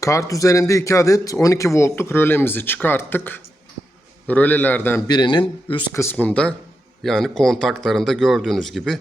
Kart üzerinde 2 adet 12 voltluk rölemizi çıkarttık. Rölelerden birinin üst kısmında yani kontaklarında gördüğünüz gibi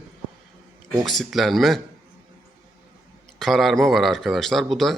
oksitlenme, kararma var arkadaşlar. Bu da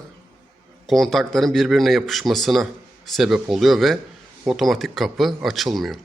kontakların birbirine yapışmasına sebep oluyor ve otomatik kapı açılmıyor.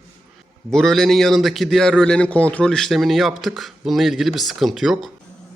Bu rölenin yanındaki diğer rölenin kontrol işlemini yaptık. Bununla ilgili bir sıkıntı yok.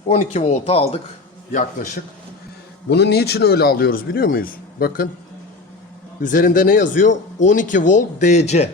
12 volta aldık yaklaşık. Bunu niçin öyle alıyoruz biliyor muyuz? Bakın. Üzerinde ne yazıyor? 12 volt DC.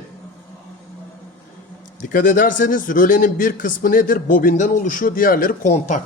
Dikkat ederseniz rölenin bir kısmı nedir? Bobinden oluşuyor. Diğerleri kontak.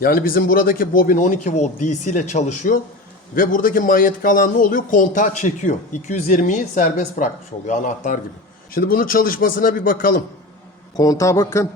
Yani bizim buradaki bobin 12 volt DC ile çalışıyor. Ve buradaki manyetik alan ne oluyor? Kontağı çekiyor. 220'yi serbest bırakmış oluyor anahtar gibi. Şimdi bunun çalışmasına bir bakalım. Kontağa bakın.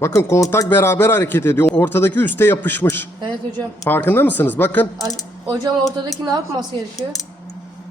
Bakın kontak beraber hareket ediyor. Ortadaki üste yapışmış. Evet hocam. Farkında mısınız? Bakın Hocam ortadaki ne yapması gerekiyor?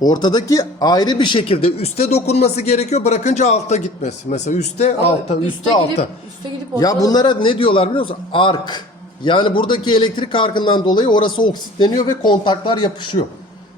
ortadaki ayrı bir şekilde üste dokunması gerekiyor. Bırakınca alta gitmesi. Mesela üste alta, üste, üste alta. Gidip, üste gidip Ya ortada- bunlara ne diyorlar biliyor musun? Ark. Yani buradaki elektrik arkından dolayı orası oksitleniyor ve kontaklar yapışıyor.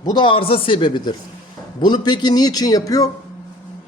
Bu da arıza sebebidir. Bunu peki niçin yapıyor?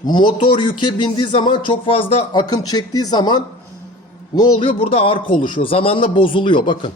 Motor yüke bindiği zaman çok fazla akım çektiği zaman ne oluyor? Burada ark oluşuyor. Zamanla bozuluyor. Bakın.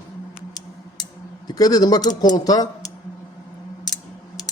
Dikkat edin bakın kontağa.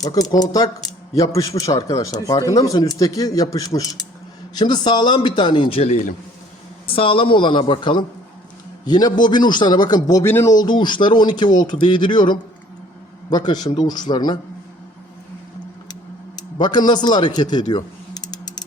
Bakın kontak yapışmış arkadaşlar. Farkında Üstteydi. mısın? Üstteki yapışmış. Şimdi sağlam bir tane inceleyelim. Sağlam olana bakalım. Yine bobin uçlarına bakın. Bobinin olduğu uçları 12 voltu değdiriyorum. Bakın şimdi uçlarına. Bakın nasıl hareket ediyor.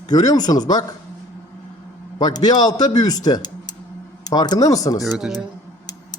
Görüyor musunuz? Bak. Bak bir alta bir üste. Farkında mısınız? Evet hocam.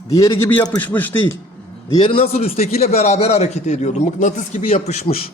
Diğeri gibi yapışmış değil. Diğeri nasıl üsttekiyle beraber hareket ediyordu. Mıknatıs gibi yapışmış.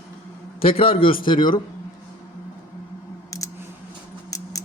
Tekrar gösteriyorum.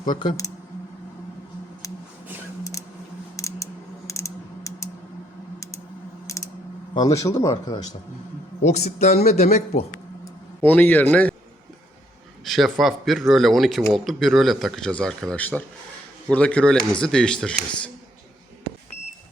Bakın. Anlaşıldı mı arkadaşlar? Oksitlenme demek bu. Onun yerine şeffaf bir röle 12 voltluk bir röle takacağız arkadaşlar. Buradaki rölemizi değiştireceğiz.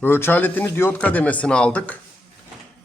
Ölçü aletini diyot kademesine aldık.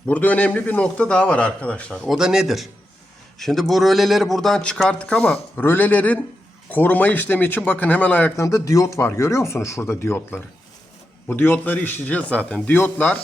Burada önemli bir nokta daha var arkadaşlar. O da nedir? Şimdi bu röleleri buradan çıkarttık ama rölelerin koruma işlemi için bakın hemen ayaklarında diyot var. Görüyor musunuz şurada diyotları? Bu diyotları işleyeceğiz zaten. Diyotlar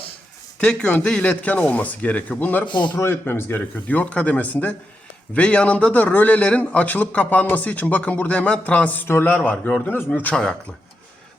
tek yönde iletken olması gerekiyor. Bunları kontrol etmemiz gerekiyor. Diyot kademesinde ve yanında da rölelerin açılıp kapanması için bakın burada hemen transistörler var. Gördünüz mü? Üç ayaklı.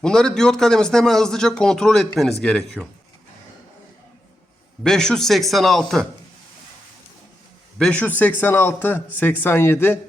Bunları diyot kademesinde hemen hızlıca kontrol etmeniz gerekiyor. 586 586 87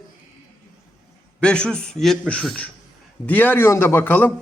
573 Diğer yönde bakalım.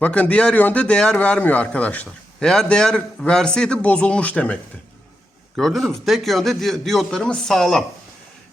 Bakın diğer yönde değer vermiyor arkadaşlar. Eğer değer verseydi bozulmuş demekti. Gördünüz mü? Tek yönde di- diyotlarımız sağlam.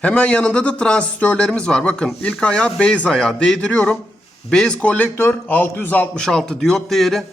Hemen yanında da transistörlerimiz var. Bakın ilk ayağı base ayağı değdiriyorum. Base kolektör 666 diyot değeri.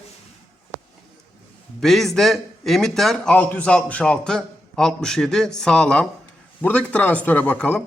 Base de emitter 666 67 sağlam. Buradaki transistöre bakalım.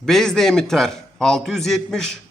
Base de emitter 670.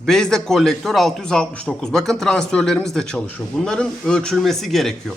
Base de kolektör 669. Bakın transistörlerimiz de çalışıyor. Bunların ölçülmesi gerekiyor.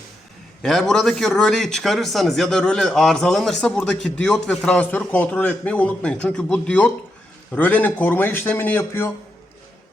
Eğer buradaki röleyi çıkarırsanız ya da röle arızalanırsa buradaki diyot ve transistörü kontrol etmeyi unutmayın. Çünkü bu diyot rölenin koruma işlemini yapıyor.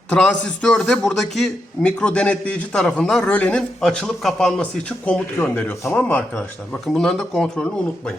Transistör de buradaki mikro denetleyici tarafından rölenin açılıp kapanması için komut gönderiyor. Tamam mı arkadaşlar? Bakın bunların da kontrolünü unutmayın.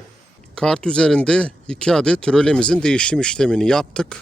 Kart üzerinde 2 adet rölemizin değişim işlemini yaptık.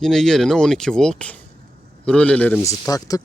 Yine yerine 12 volt rölelerimizi taktık.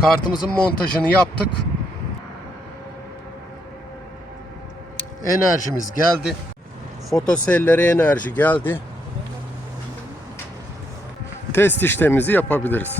Kartımızın montajını yaptık. Enerjimiz geldi. Fotosellere enerji geldi. Test işlemimizi yapabiliriz.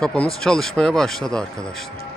Kapımız çalışmaya başladı arkadaşlar.